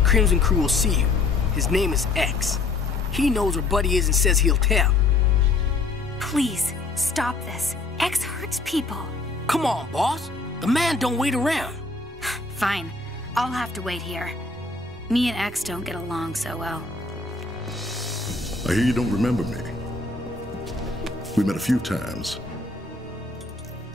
crew will see you. His name is X. He knows where Buddy is and says he'll tell. Please, stop this. X hurts people. Come on, boss. The man don't wait around. Fine. I'll have to wait here. Me and X don't get along so well. I hear you don't remember me. We met a few times.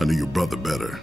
I knew your brother better.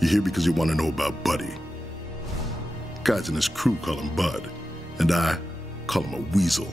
You're here because you want to know about Buddy. Guys in his crew call him Bud, and I call him a weasel.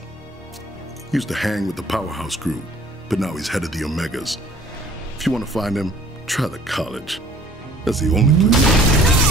He used to hang with the Powerhouse crew, but now he's head of the Omegas. If you want to find him, try the college. That's the only place.